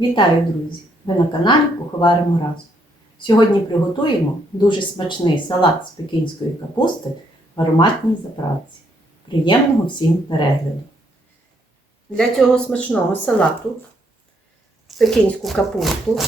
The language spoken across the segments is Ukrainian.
Вітаю, друзі! Ви на каналі Куховаримо разом. Сьогодні приготуємо дуже смачний салат з пекінської капусти в ароматній заправці. Приємного всім перегляду! Для цього смачного салату пекінську капусту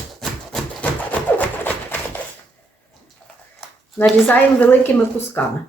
нарізаємо великими кусками.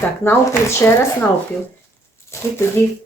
Так, навпіл, ще раз навпіл. І тоді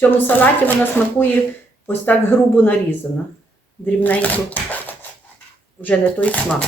В цьому салаті вона смакує ось так грубо нарізана. Дрібненько вже не той смак.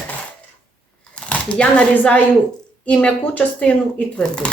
Я нарізаю і м'яку частину, і тверду.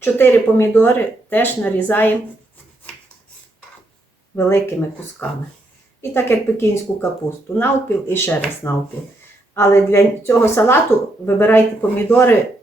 Чотири помідори теж нарізаємо великими кусками. І так як пекінську капусту, навпіл і ще раз навпіл. Але для цього салату вибирайте помідори.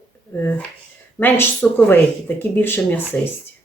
Менш соковиті, такі більше м'ясисті.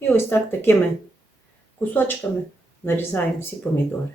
І ось так такими кусочками нарізаємо всі помідори.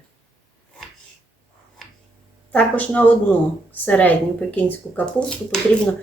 Також на одну середню пекінську капусту потрібно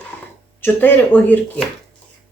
4 огірки.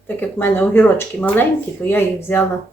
Так як в мене огірочки маленькі, то я їх взяла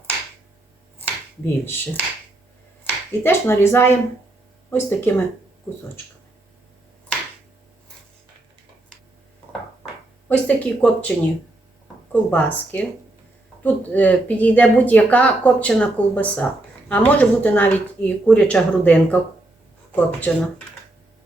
більше. І теж нарізаємо ось такими кусочками. Ось такі копчені ковбаски. Тут е, підійде будь-яка копчена ковбаса. А може бути навіть і куряча грудинка копчена.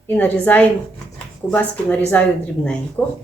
І нарізаємо, ковбаски нарізаю дрібненько.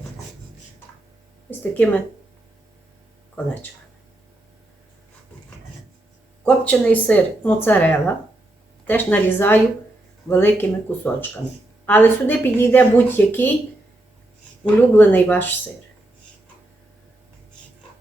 Ось такими колечками. Копчений сир моцарела теж нарізаю великими кусочками. Але сюди підійде будь-який улюблений ваш сир.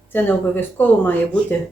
Це не обов'язково має бути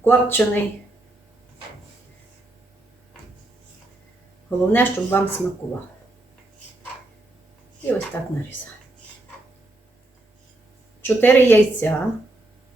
копчений. Головне, щоб вам смакував. І ось так нарізаю. Чотири яйця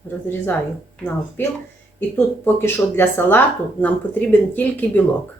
розрізаю навпіл. І тут поки що для салату нам потрібен тільки білок.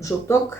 Жовток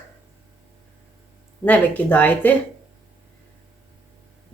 не викидайте.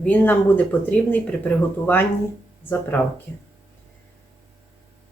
Він нам буде потрібний при приготуванні заправки.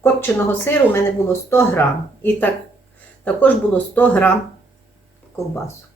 Копченого сиру у мене було 100 грам. І так, також було 100 грам ковбасок.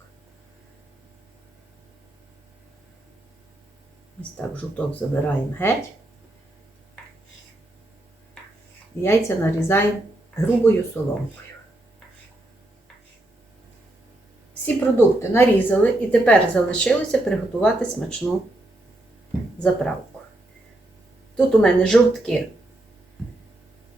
Ось так жовток забираємо геть. Яйця нарізаємо грубою соломкою. Всі продукти нарізали і тепер залишилося приготувати смачну заправку. Тут у мене жовтки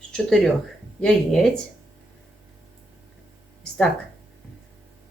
з чотирьох яєць. Ось так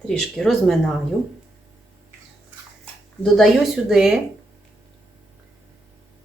трішки розминаю. Додаю сюди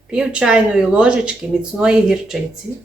пів чайної ложечки міцної гірчиці.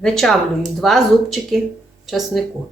Вичавлюю два зубчики часнику.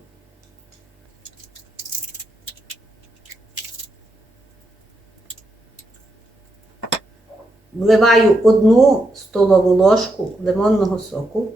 Вливаю одну столову ложку лимонного соку.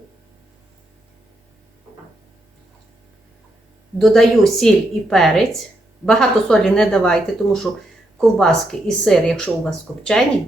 Додаю сіль і перець. Багато солі не давайте, тому що ковбаски і сир, якщо у вас копчені,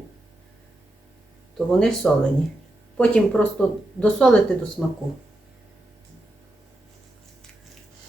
то вони солені. Потім просто досолите до смаку.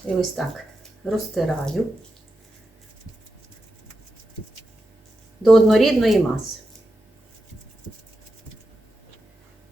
І ось так розтираю до однорідної маси.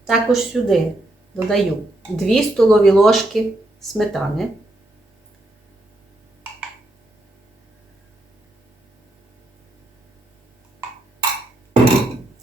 Також сюди додаю 2 столові ложки сметани.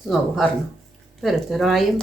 Знову гарно перетираємо.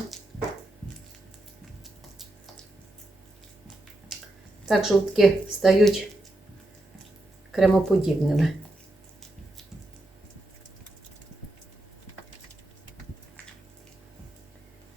Так жовтки стають кремоподібними.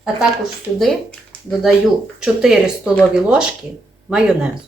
А також сюди додаю 4 столові ложки майонезу.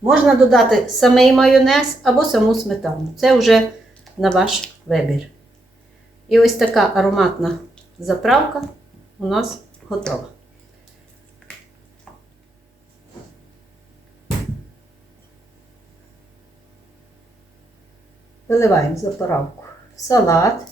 Можна додати самий майонез або саму сметану. Це вже на ваш вибір. І ось така ароматна заправка у нас готова. Виливаємо заправку в салат.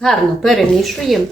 Гарно перемішуємо.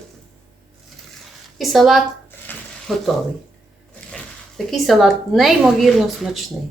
І салат готовий. Такий салат неймовірно смачний.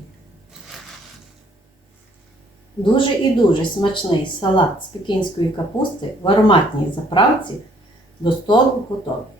Дуже і дуже смачний салат з пекінської капусти в ароматній заправці до столу готовий.